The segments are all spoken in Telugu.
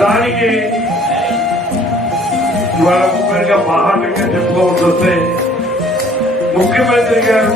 దానికి ఇవాళ ముఖ్యంగా మహాత్యంగా చెప్పుకోవాల్సి వస్తే ముఖ్యమంత్రి గారు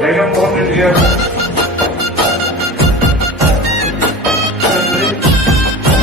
జగన్మోహన్ రెడ్డి గారు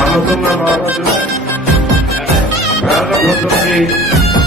మనసున్న బాధలు పేద ప్రజలకి న్యాయం చేయాలన్న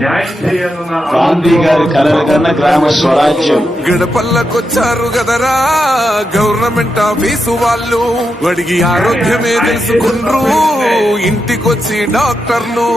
గాంధీ గారి కలల కన్నా గ్రామ స్వరాజ్యం. గడపల్లకొచ్చారు కదరా గవర్నమెంట్ ఆఫీసు వాళ్ళు. వడిగి ఆరోగ్యమే తెలుసుకుండ్రు ఇంటికొచ్చి డాక్టర్లు.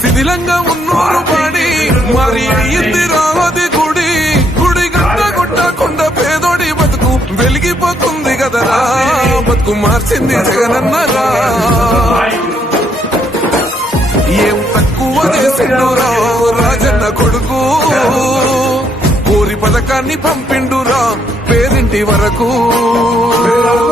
శిథిలంగా ఉన్నారు పాడి మరి అయ్యింది గుడి. గుడి గంట కొట్టకుండా పేదోడి బతుకు వెలిగిపోతుంది కదరా బతుకు మార్చింది జగనన్నరా. పథకాన్ని పంపిండురా పేరింటి వరకు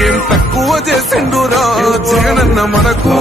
ఏం తక్కువ చేసిండురా జగనన్న మనకు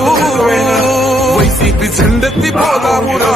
వైసీపీ చెండెత్తి పోదామురా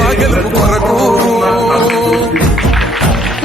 ఆ గెలుపు కొరకు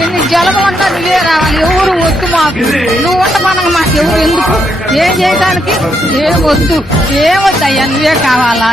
ఎన్ని జలము అంతా నువ్వే రావాలి ఎవరు వద్దు మాకు నువ్వు ఉంట మనకు మాకు ఎవరు ఎందుకు ఏం చేయడానికి ఏం వద్దు ఏం వద్దు అయ్యా నువ్వే కావాలా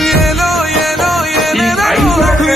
ఏలో ఏలో ఏలేలో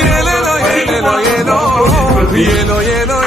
ఏలేలో ఏలేలో ఏలో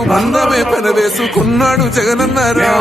పేరింటితో పేగు బంధమే పెనవేసుకున్నాడు జగనన్నారా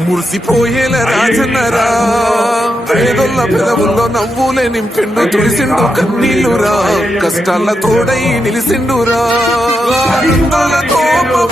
మురిసిపోయేల రాజన్నారా పేదొల్ల పెదవుల్లో నవ్వులే నింపిండు తుడిసిండు కన్నీళ్ళురా కష్టాల తోడై నిలిసిండురా ఆనందాలతో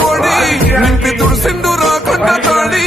పొడి నింపి తుడిసిండు రాకుండా తాడి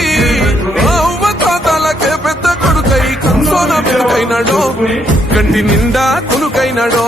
తాతాలకే పెద్ద కొడుకై కంసోన వెనుకైనాడో కంటి నిండా కొనుకైనాడో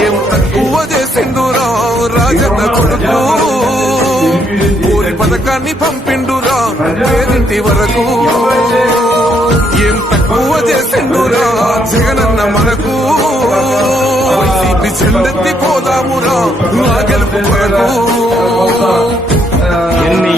ఏం రాజన్న కొడుకు. ఊరి పథకాన్ని పంపిండురా పేరింటి వరకు. ఏం తక్కువ చేసిండురా జగనన్న మనకు. వైసీపీ చెండెత్తి పోదామురా ఆ గెలుపు కొరకు.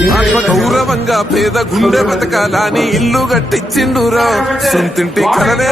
గౌరవంగా పేద గుండె బతకాలని ఇల్లు కట్టించిండురా. సొంతింటి కలనే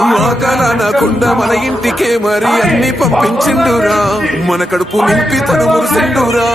మా ఆకలనకుండా మన ఇంటికే మరి అన్ని పంపించిండురా. మన కడుపు నింపి తను మురిసిండురా.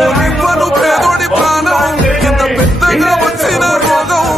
ఓనివ్వను పేదోడి ప్రాణం ఎంత పెద్దగా వచ్చిన రోగం.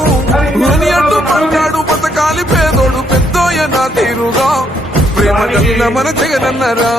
అని అడ్డు పడ్డాడు బతకాలి పేదోడు పెద్దోయ నా తీరుగా. ప్రేమ గల్ల మన జగనన్నరా.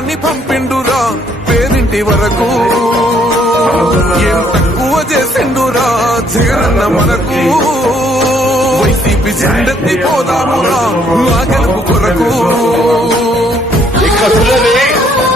ఊరి పంపిండురా. పేరింటి వరకు ఏం తక్కువ చేసిండురా. జగనన్న మనకు వైసీపీ జెండెత్తి పోదామురా. ఆ గెలుపు కొరకు.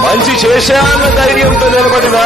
మంచి చేశాన్న ధైర్యంతో నిలబడిన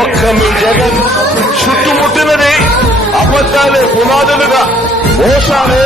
ఒక్క మీ జగన్ చుట్టుముట్టినది అబద్దాలే పునాదులుగా మోసాలే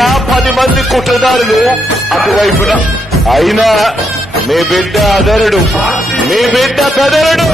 పెట్టుకున్న పది మంది కుట్రదారులు అటువైపున. అయినా మీ బిడ్డ అదరుడు. మీ బిడ్డ బెదరుడు.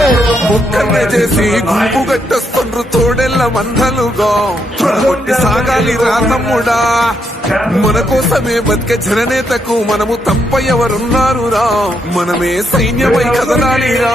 ఒక్కనే చేసి గుంపు గట్టొస్తుండ్రు తోడెల్ల మందలుగా. కొట్టి సాగాలి రా తమ్ముడా. మన కోసమే బతికే జననేతకు మనము తప్ప ఎవరున్నారు రా మనమే సైన్యమై కదలాలి రా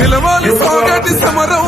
గెలవాలి సాగాటి సమరం.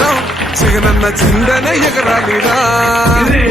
రా జగనన్న చిందనే ఎగరాలి రా ఇది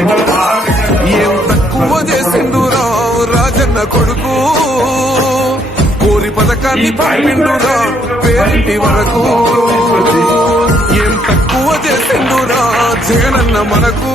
ఇవాళ మహాత్యంగా ఏం తక్కువ చేసిండురా రాజన్న కొడుకు. కోరి పథకాన్ని పంపిండురా పేరింటి వరకు. ఏం తక్కువ చేసిండురా జగనన్న మనకు.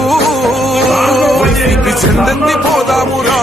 చెందెత్తి పోదామురా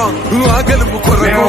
ఆ గెలుపు కొరకు.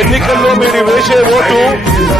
ఎన్నికల్లో మీరు వేసే ఓటు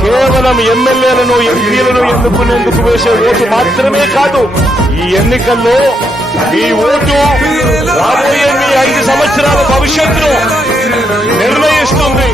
కేవలం ఎమ్మెల్యేలను ఎంపీలను ఎన్నుకునేందుకు వేసే ఓటు మాత్రమే కాదు ఈ ఎన్నికల్లో మీ ఓటు రాబోయే మీ ఐదు సంవత్సరాల భవిష్యత్తును నిర్ణయిస్తుంది.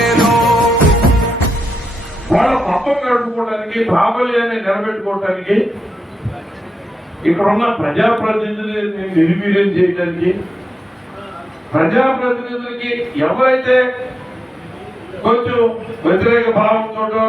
ఏలో వాళ్ళ పాపం గడుపుకోవడానికి ప్రాబల్యాన్ని నిలబెట్టుకోవడానికి ఇక్కడ ఉన్న ప్రజాప్రతినిధులని నిర్వీర్యం చేయడానికి ప్రజాప్రతినిధులకి ఎవరైతే కొంచెం వ్యతిరేక భావంతో